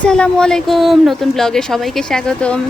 আসসালামু আলাইকুম, নতুন ব্লগে সবাইকে স্বাগতম।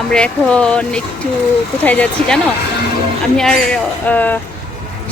আমরা এখন একটু কোথায় যাচ্ছি জানো? আমি আর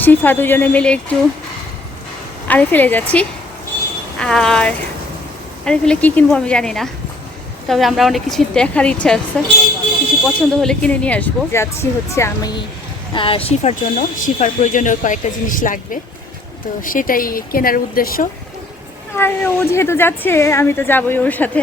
শিফা দুজনে মিলে একটু আরে ফেলে যাচ্ছি। আর আরে ফেলে কী কিনবো আমি জানি না, তবে আমরা অনেক কিছু দেখার ইচ্ছা আছে। কিছু পছন্দ হলে কিনে নিয়ে আসব। যাচ্ছি হচ্ছে আমি শিফার জন্য। শিফার প্রয়োজনীয় কয়েকটা জিনিস লাগবে। তো সেটাই কেনার উদ্দেশ্য। আর, ও যেহেতু যাচ্ছে, আমি তো যাবোই ওর সাথে।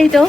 এই তো।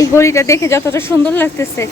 এই গলিটা দেখে যতটা সুন্দর লাগতেছে।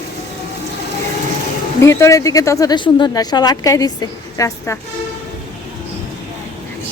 ভেতরের দিকে ততটা সুন্দর না, সব আটকায় দিচ্ছে রাস্তা।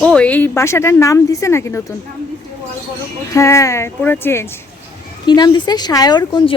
ও, এই বাসাটার নাম দিছে নাকি নতুন? হ্যাঁ পুরো চেঞ্জ কি নাম দিছে? সায়র কুঞ্জ।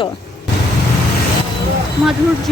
মাধুর্য।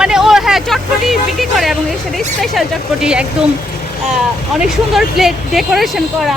মানে ও হ্যাঁ চটপটি বিক্রি করে এবং এর সাথে স্পেশাল চটপটি একদম অনেক সুন্দর প্লেট ডেকোরেশন করা।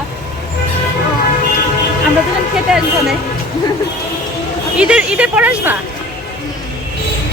আমরা দুজন খেতে ওখানে ঈদের ঈদের পরে আসবা?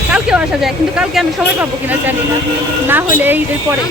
কালকেও আসা যায় কিন্তু কালকে আমি সময় পাবো কিনা জানি না। না হলে এই ঈদের পরে।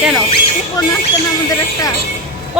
কেন? আমাদের একটা।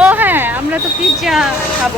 ও হ্যাঁ আমরা তো পিৎজা খাব।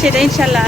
সেটা ইনশাল্লাহ।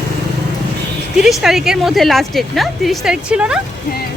তিরিশ তারিখের মধ্যে লাস্ট ডেট না? তিরিশ তারিখ ছিল না? হ্যাঁ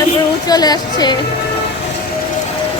তারপর ও চলে আসছে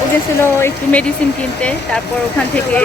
ও গেছিল একটু মেডিসিন কিনতে, তারপর ওখান থেকে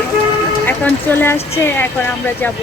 এখন চলে আসছে। এখন আমরা যাব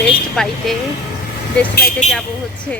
বেস্ট বাইতে বেস্ট বাইতে যাব হচ্ছে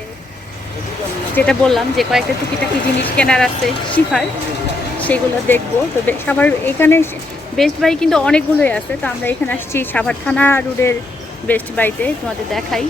যেটা বললাম যে কয়েকটা টুকিটাকি জিনিস কেনার আছে, শিফার। সেগুলো দেখব। তো সাভার এখানে বেস্ট বাই কিন্তু অনেকগুলোই আছে। তো আমরা এখানে আসছি সাভার থানা রোডের বেস্ট বাইতে তোমাদের দেখাই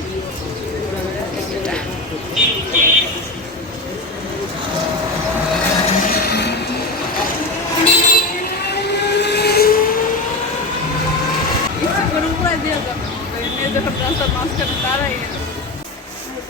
গরম করে দিয়ে যাবে মেয়ে যখন রাস্তার মাঝখানে দাঁড়াই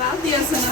রাত দিয়েছে না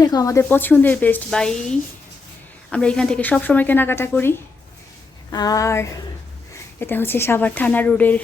দেখো আমাদের পছন্দের বেস্ট বাই আমরা এখান থেকে সব সময় কেনাকাটা করি। আর এটা হচ্ছে সাভার থানা রোডের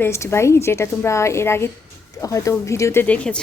বেস্ট বাই যেটা তোমরা এর আগে হয়তো ভিডিওতে দেখেছ।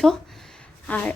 আর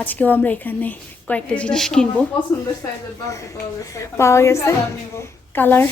আজকেও আমরা এখানে কয়েকটা জিনিস কিনবো। পাওয়া গেছে? Colour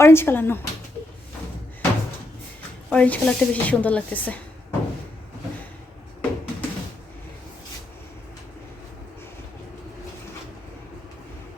orange colour no orange কালারটা বেশি সুন্দর লাগতেছে।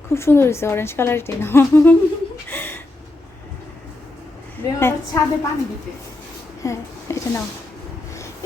খুব সুন্দর হয়েছে অরেঞ্জ কালারটাই না? হ্যাঁ। ছাদে পানি দিতে। হ্যাঁ এটা নাও।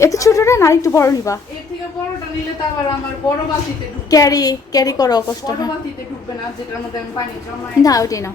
এত ছোটটা না একটু বড় নিবা। এর থেকে বড়টা নিলে তো আবার আমার বড় বালতিতে ঢুকবে। ক্যারি ক্যারি করো কষ্ট বড় বালতিতে ঢুকবে না যেটার মধ্যে আমি পানি জমাই না ওইটাই নাও।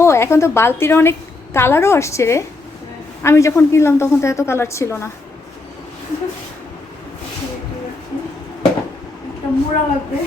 ও এখন তো বালতির অনেক কালারও আসছে রে। আমি যখন কিনলাম তখন তো এত কালার ছিল না। মোড়া লাগবে।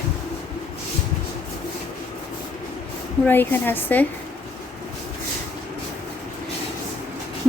এখানে আছে।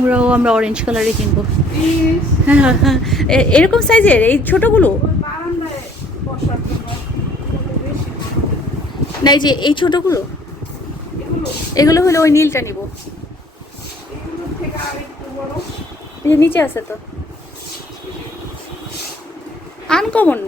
ওরাও আমরা অরেঞ্জ কালারে কিনবো। এরকম সাইজের এই ছোটগুলো? ওই বারান্দায় বসার জন্য। এগুলো বেশি না এই যে এই ছোটগুলো? এগুলো হলো ওই নীলটা নিব। এই যে নিচে আছে তো। আনকমন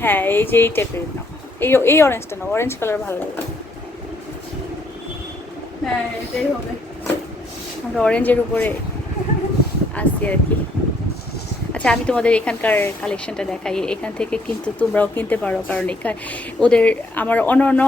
হ্যাঁ এই যে এই টাইপের নাও। এই এই অরেঞ্জটা নাও অরেঞ্জ কালার ভালো লাগে। হ্যাঁ এটাই হবে। আমরা অরেঞ্জের উপরে আসছি আর কি। আচ্ছা আমি তোমাদের এখানকার কালেকশনটা দেখাই। এখান থেকে কিন্তু তোমরাও কিনতে পারো কারণ এখানে ওদের আমার অন্য অন্য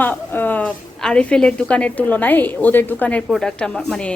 আরএফএলের দোকানের তুলনায় ওদের দোকানের প্রোডাক্ট আমার মানে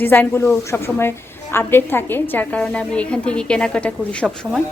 ডিজাইনগুলো সবসময় আপডেট থাকে, যার কারণে আমি এখান থেকে কেনাকাটা করি সব সময়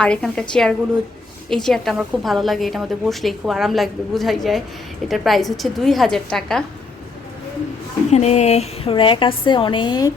আর এখানকার চেয়ারগুলো, এই চেয়ারটা আমার খুব ভালো লাগে এটা আমাদের বসলেই খুব আরাম লাগবে, বোঝাই যায়। এটার প্রাইস হচ্ছে দুই হাজার টাকা। এখানে র্যাক আছে অনেক।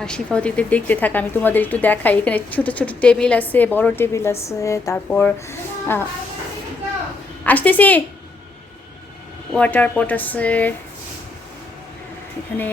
আর শিফাওতিতে দেখতে থাকা, আমি তোমাদের একটু দেখাই। এখানে ছোট ছোট টেবিল আছে, বড় টেবিল আছে, তারপর আসতেছি। ওয়াটার পট আছে। এখানে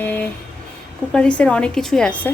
কুকারিসের অনেক কিছুই আছে।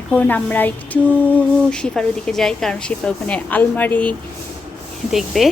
এখন আমরা একটু শিফার ওদিকে যাই কারণ শিফা ওখানে আলমারি দেখবে।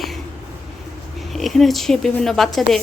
এখানে হচ্ছে বিভিন্ন বাচ্চাদের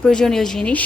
প্রয়োজনীয় জিনিস।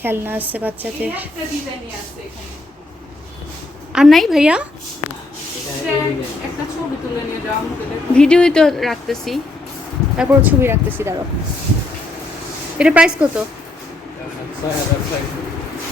খেলনা আছে বাচ্চাদের। আর নাই ভাইয়া? ভিডিওই তো রাখতেছি। তারপর ছবি রাখতেছি দাঁড়ো এটা প্রাইস কত?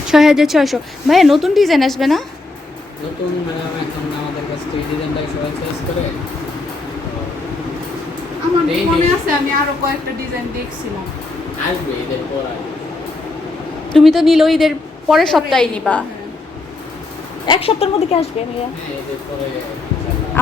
ছয় হাজার ছয়শো। ভাইয়া নতুন ডিজাইন আসবে না? নতুন ম্যাডাম এখন আমাদের কাছে এই ডিজাইনটাই সবাই চয়েস করে। আমার মনে আছে আমি আরও কয়েকটা ডিজাইন দেখছিলাম। আসবে ঈদের পর তুমি তো নিল ঈদের পরের সপ্তাহে নিবা। হ্যাঁ। এক সপ্তাহের মধ্যে কি আসবে ভাইয়া হ্যাঁ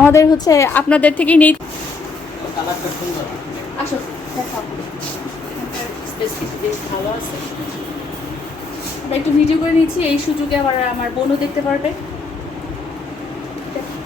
আমাদের হচ্ছে আপনাদের থেকেই নেই। কালারটা সুন্দর। আসো ভালো আছে আমরা একটু ভিডিও করে নিয়েছি এই সুযোগে আবার আমার বোনও দেখতে পারবে।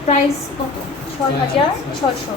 প্রাইস কত? ছয় হাজার ছয়শো।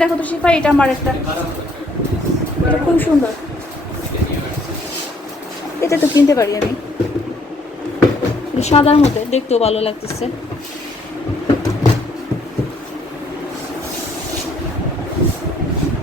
দেখো তো শিফা এটা আমার একটা। খুব সুন্দর। এটা তো কিনতে পারি আমি। সাদার মধ্যে দেখতেও ভালো লাগতেছে।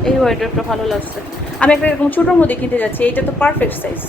এই ওয়াইড্রপটা ভালো লাগছে। আমি একটা এরকম ছোটোর মধ্যে কিনতে যাচ্ছি এটা তো পারফেক্ট সাইজ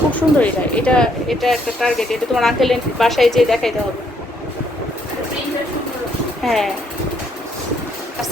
খুব সুন্দর এটা। এটা এটা একটা টার্গেট এটা তোমার আঙ্কেলের বাসায় যেয়ে দেখাইতে হবে। হ্যাঁ।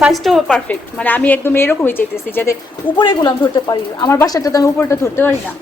সাইজটাও পারফেক্ট মানে আমি একদম এরকমই চাইতেছি, যাতে উপরে গুলো আমি ধরতে পারি। আমার বাসাটা তো আমি উপরেটা ধরতে পারি না।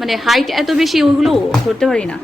মানে হাইট এত বেশি, ওইগুলো ধরতে পারি না।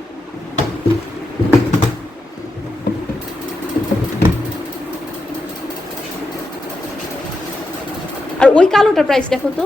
আর ওই কালোটার প্রাইস দেখো তো।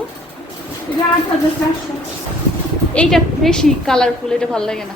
এইটা বেশি কালারফুল এটা ভালো লাগে না।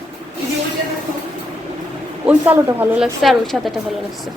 ওই কালোটা ভালো লাগছে আর ওই সাদাটা ভালো লাগছে।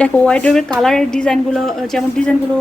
দেখো ওয়াইড্রোবের কালারের ডিজাইনগুলো যেমন ডিজাইনগুলো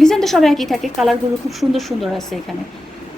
ডিজাইন তো সব একই থাকে কালারগুলো খুব সুন্দর সুন্দর আছে এখানে।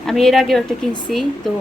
আমি এর আগেও একটা কিনছি তো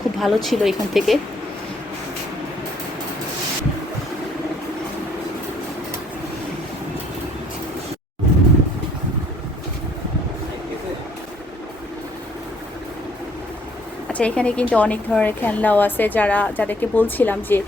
খুব ভালো ছিল এখান থেকে। আচ্ছা এখানে কিন্তু অনেক ধরনের খেলনাও আছে যারা, যাদেরকে বলছিলাম যে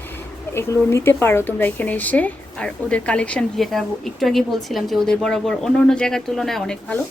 এগুলো নিতে পারো তোমরা এখানে এসে। আর ওদের কালেকশন যেটা একটু আগে বলছিলাম যে ওদের বরাবর অন্য অন্য জায়গার তুলনায় অনেক ভালো।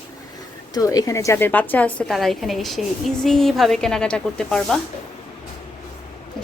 তো এখানে যাদের বাচ্চা আছে তারা এখানে এসে ইজিভাবে কেনাকাটা করতে পারবা।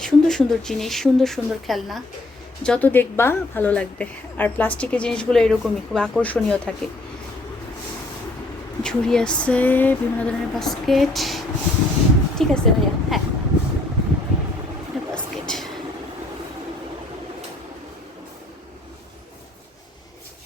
সুন্দর সুন্দর জিনিস, সুন্দর সুন্দর খেলনা। যত দেখবা ভালো লাগবে। আর প্লাস্টিকের জিনিসগুলো এরকমই, খুব আকর্ষণীয় থাকে। ঝুড়ি আছে, বিভিন্ন ধরনের বাস্কেট। ঠিক আছে ভাইয়া হ্যাঁ। বাস্কেট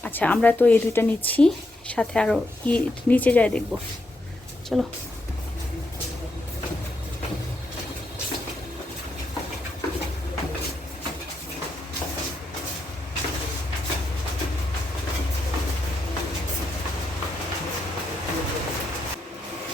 আচ্ছা আমরা তো এই দুটো নিচ্ছি, সাথে আরও কি নিচে যায় দেখব। চলো।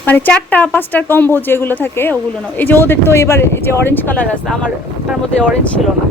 মানে চারটা, পাঁচটার কম্বো যেগুলো থাকে ওগুলো না এই যে ওদের তো এবার এই যে অরেঞ্জ কালার আছে, আমার তার মধ্যে অরেঞ্জ ছিল না।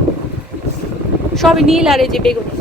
সবই নীল আর এই যে বেগুনি।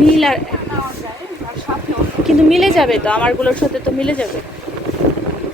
নীল আর কিন্তু মিলে যাবে তো, আমারগুলোর সাথে তো মিলে যাবে।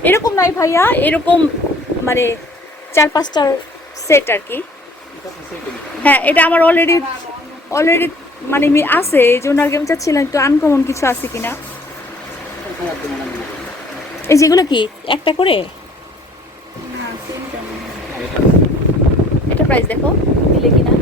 এরকম নাই ভাইয়া, এরকম মানে চার, পাঁচটার সেট আর কি। হ্যাঁ এটা আমার অলরেডি অলরেডি মানে আছে, এই জন্য আগে আমি চাচ্ছিলাম একটু আনকমন কিছু আছে কিনা? এই যেগুলো কি, একটা করে? না এটা প্রাইস দেখো, দিলে কিনা?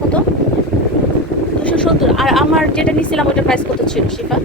কত? দুশো সত্তর। আর আমার যেটা নিয়েছিলাম ওটা প্রাইস কত ছিল, শিফা।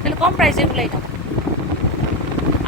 তাহলে কম প্রাইস এগুলোই নাও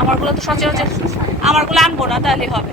আমারগুলো তো সচরাচর আমারগুলো আনব না, তাহলে হবে।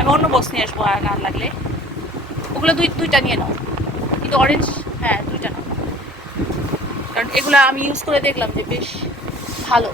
আমি অন্য বক্স নিয়ে আসব, আর না লাগলে। ওগুলো দুই, দুইটা নিয়ে নাও। কিন্তু অরেঞ্জ হ্যাঁ দুইটা নাও। কারণ এগুলো আমি ইউজ করে দেখলাম যে বেশ ভালো।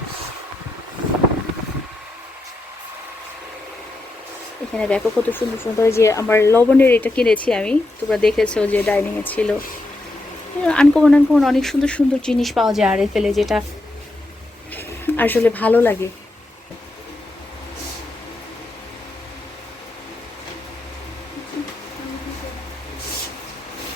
এখানে দেখো কত সুন্দর সুন্দর যে আমার লবণের এটা কিনেছি আমি। তোমরা দেখেছ যে ডাইনিংয়ে ছিল। আনকমন আনকমন অনেক সুন্দর সুন্দর জিনিস পাওয়া যায় আর ফেলে যেটা আসলে ভালো লাগে।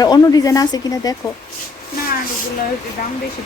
আর অন্য ডিজাইন আছে কিনা দেখো। না এগুলো একটু দাম বেশি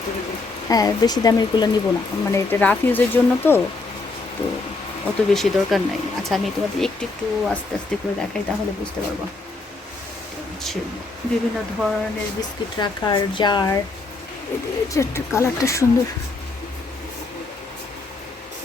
হ্যাঁ বেশি দামের এগুলো নিব না। মানে এটা রাফ ইউজের জন্য তো তো অত বেশি দরকার নাই। আচ্ছা আমি তোমাদের একটু একটু আস্তে আস্তে করে দেখাই তাহলে বুঝতে পারব। আচ্ছা, বিভিন্ন ধরনের বিস্কিট রাখার জার কালারটা সুন্দর।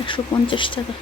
একশো পঞ্চাশ টাকা।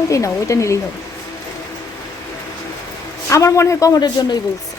ওইটাই না ওইটা নিলেই হবে। আমার মনে হয় কমোডের জন্যই বলছে।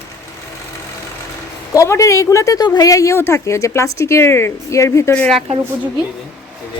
কমোডের এইগুলাতে তো ভাইয়া ইয়েও থাকে যে প্লাস্টিকের ইয়ের ভিতরে রাখার উপযোগী।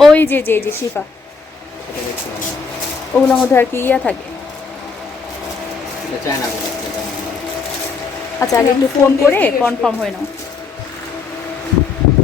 ওই যে যে যে শিফা। ওগুলোর মধ্যে আর কি ইয়া থাকে। আচ্ছা আগে একটু ফোন করে কনফার্ম হয়ে নাও।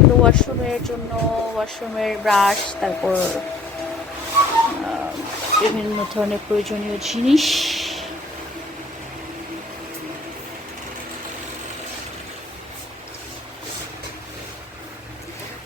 তো ওয়াশরুমের জন্য ওয়াশরুমের ব্রাশ তারপর বিভিন্ন ধরনের প্রয়োজনীয় জিনিস।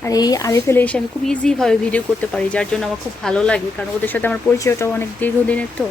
আর এই আরএফএল এসে আমি খুব ইজিভাবে ভিডিও করতে পারি, যার জন্য আমার খুব ভালো লাগে, কারণ ওদের সাথে আমার পরিচয়টাও অনেক দীর্ঘদিনের তো।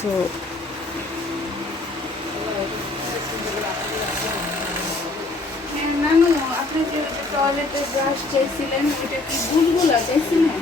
তো হ্যাঁ আপনি যে টয়লেটের ব্রাশ চাইছিলেন, ওইটা কি চাইছিলেন?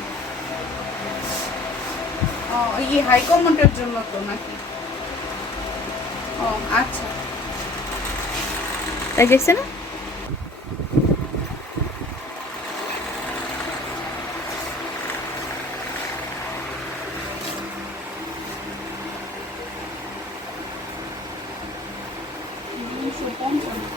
ইয়ে হাই কমোডের জন্য তো নাকি? ও আচ্ছা। তাই গেছে না?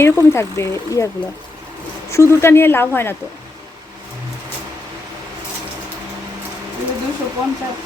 এরকমই থাকবে ইয়াগুলো। শুধুটা নিয়ে লাভ হয় না তো। দুশো পঞ্চাশ।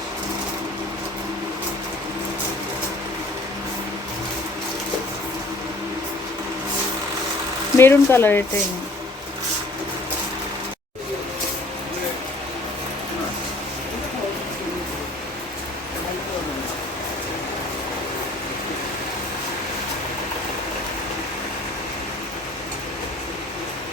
মেরুন কালার এটাই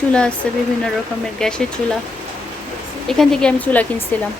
চুলা আছে, বিভিন্ন রকমের গ্যাসের চুলা। এখান থেকে আমি চুলা কিনছিলাম।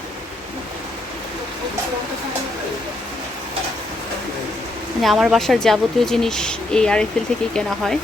মানে আমার বাসার যাবতীয় জিনিস এই আরএফএল থেকেই কেনা হয়।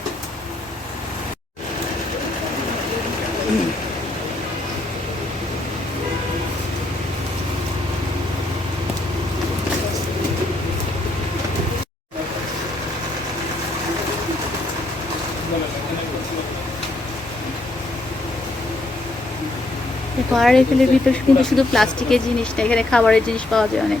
আরএফএলের ভিতরে কিন্তু শুধু প্লাস্টিকের জিনিস না এখানে খাবারের জিনিস পাওয়া যায় অনেক।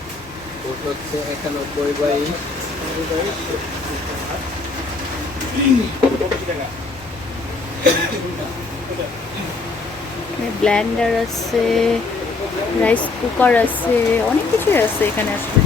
ব্ল্যান্ডার আছে রাইস কুকার আছে অনেক কিছুই আছে এখানে আসলে।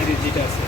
বাইরে যেটা আছে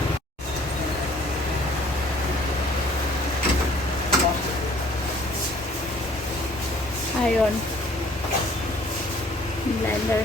আয়রন ব্লেন্ডার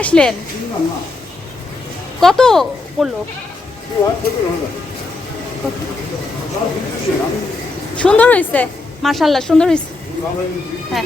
আসলেন কত? পড়ল সুন্দর হয়েছে মার্শাল্লাহ সুন্দর হয়েছে হ্যাঁ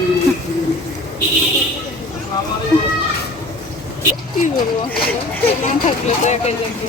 কি করব থাকলে তো একাই লাগবে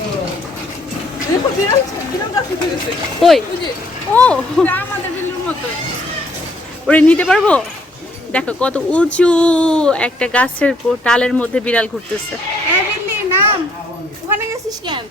দেখো বিড়াল বিড়াল গাছ উঠে গেছে কই? বুঝে ও। আমাদের বিল্লুর মতো ওরে নিতে পারব? দেখো কত উঁচু একটা গাছের ডালের মধ্যে বিড়াল ঘুরতেছে। নাম। ওখানে গেছিস কেন?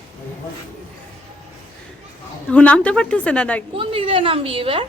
নামতে পারতেছে না নাকি? কোন দিক দিয়ে নামবি এবার?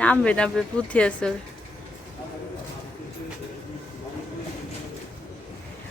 নামবে নামবে বুদ্ধি আছে।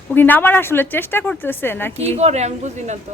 ও কি নামার আসলে চেষ্টা করতেছে নাকি? কি করে? আমি বুঝি না তো।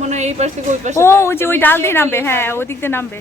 মনে এই পাশ থেকে ওই পাশে ও যে ওই ডাল দিয়ে নামবে হ্যাঁ ওদিক দিয়ে নামবে।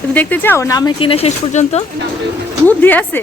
তুমি দেখতে চাও? নামে কিনা শেষ পর্যন্ত? বুদ্ধি আছে।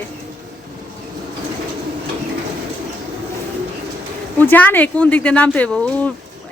ও জানে কোন দিক দিয়ে নামতে হবে। ও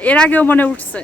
এর আগেও মনে উঠছে।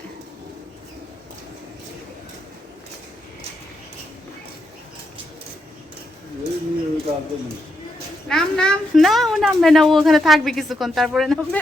নাম নাম। না ও নামবে না ও ওখানে থাকবে কিছুক্ষণ তারপরে নামবে।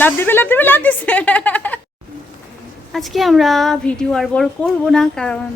লাভ দিবে লাভ দিবে লাভ দিছে। আজকে আমরা ভিডিও আর বড় করব না কারণ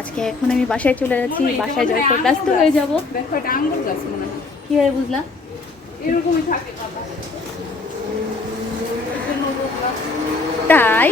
আজকে এখন আমি বাসায় চলে যাচ্ছি বাসায় যাওয়ার পর ব্যস্ত হয়ে যাব। মনে হয়। বুঝলাম এরকমই থাকে পাতা এই জন্য বললাম। তাই?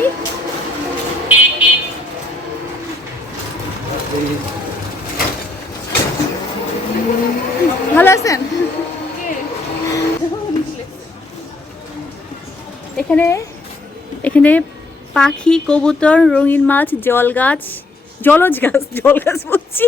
ভালো আছেন? এখানে এখানে পাখি কবুতর রঙিন মাছ জল গাছ জলজ গাছ জল গাছ বলছি।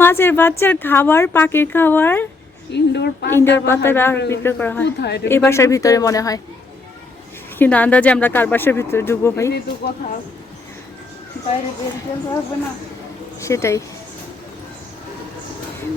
মাছের বাচ্চার খাবার পাখির খাবার ইনডোর পাতা ইনডোর পাতা ভিতরে বিক্রি করা হয়। এই বাসার ভিতরে মনে হয়। কিন্তু আন্দাজে আমরা কার বাসার ভিতরে ঢুকবো ভাই? সেটাই।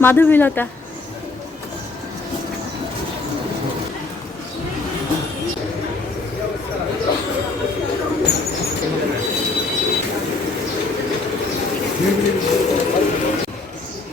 মাধবীলতা।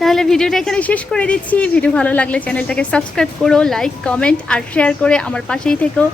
তাহলে ভিডিওটা এখানে শেষ করে দিচ্ছি। ভিডিও ভালো লাগলে চ্যানেলটাকে সাবস্ক্রাইব করো লাইক কমেন্ট আর শেয়ার করে আমার পাশেই থেকো।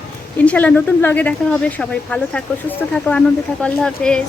ইনশাল্লাহ নতুন ব্লগে দেখা হবে। সবাই ভালো থাকো সুস্থ থাকো আনন্দে থাকো। আল্লাহ হাফেজ।